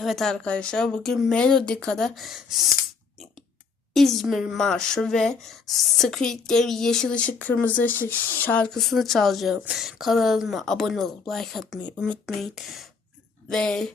Evet arkadaşlar bugün Melodika'da İzmir Marşı ve Squid Game Yeşil Işık Kırmızı Işık şarkısını çalacağım. Kanalıma abone olup like atmayı unutmayın. Ve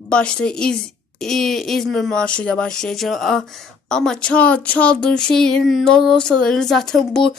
başta İz, İzmir Marşı ile başlayacağım. Ama çal, çaldığım şeylerin notalarını zaten bu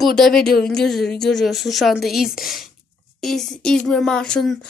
burada veriyorum. Gözünü görüyorsun şu anda İz, İz, İzmir Marşı'nın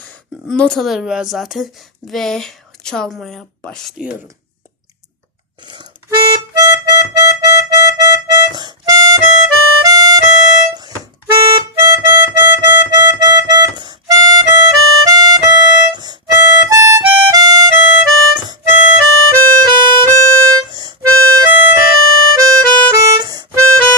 notaları var zaten ve çalmaya başlıyorum.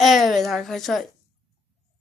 Evet arkadaşlar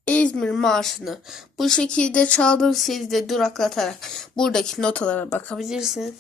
İzmir Marşı'nı bu şekilde çaldım. Siz de duraklatarak buradaki notalara bakabilirsiniz.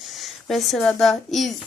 Mesela da İz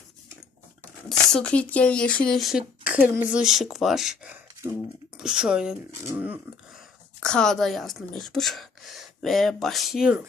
Squid Game yeşil ışık, kırmızı ışık var. Şöyle K'da yazdım mecbur. Ve başlıyorum.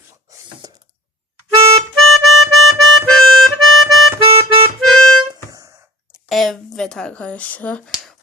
Evet arkadaşlar.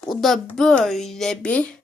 Bu da böyle bir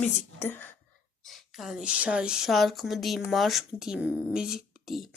müzikti. Yani şar şarkı mı diyeyim, marş mı diyeyim, müzik mi diyeyim.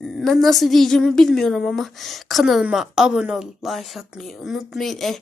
Na- nasıl diyeceğimi bilmiyorum ama kanalıma abone olup like atmayı unutmayın. E,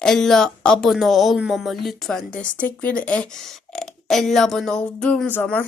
50 abone olmama lütfen destek verin. E, e, 50 abone olduğum zaman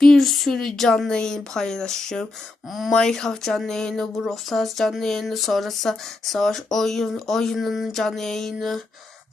bir sürü canlı yayın paylaşıyorum. Minecraft canlı yayını, Brawl Stars canlı yayını, sonrası savaş oyun oyununun canlı yayını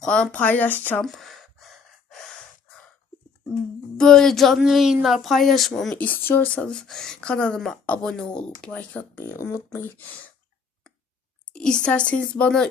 falan paylaşacağım böyle canlı yayınlar paylaşmamı istiyorsanız kanalıma abone olup like atmayı unutmayın. İsterseniz bana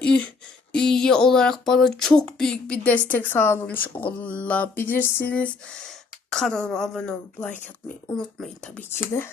üye olarak bana çok büyük bir destek sağlamış olabilirsiniz. Kanalıma abone olup like atmayı unutmayın tabii ki de.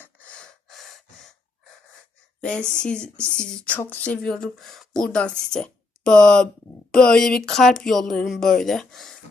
Ve siz sizi çok seviyorum. Buradan size bö- böyle bir kalp yollarım böyle.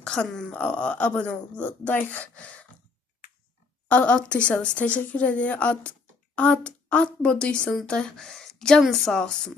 Kanalıma abone olup like attıysanız teşekkür ederim. At, at, atmadıysanız da canın sağ olsun.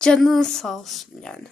Canın sağ olsun yani.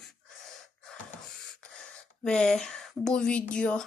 Ve bu video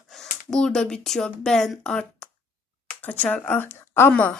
burada bitiyor. Ben artık kaçar Ah, ama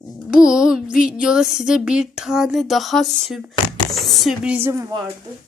bu videoda size bir tane daha sü- sürprizim vardı.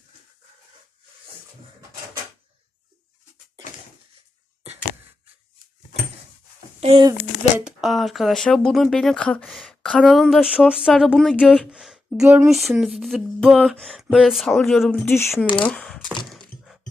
Evet arkadaşlar bunu benim ka- kanalımda shortslarda bunu gör görmüşsünüzdür. Bu böyle sallıyorum düşmüyor.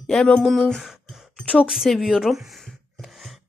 Yani ben bunu çok seviyorum.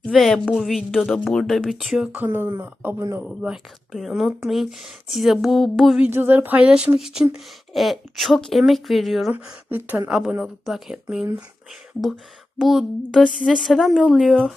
Ve bu videoda burada bitiyor. Kanalıma abone olup like atmayı unutmayın. Size bu bu videoları paylaşmak için e, çok emek veriyorum. Lütfen abone olup like atmayı unutmayın. Bu bu da size selam yolluyor.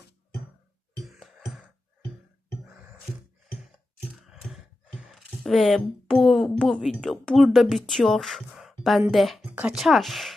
Ve bu bu video burada bitiyor. Ben de kaçar.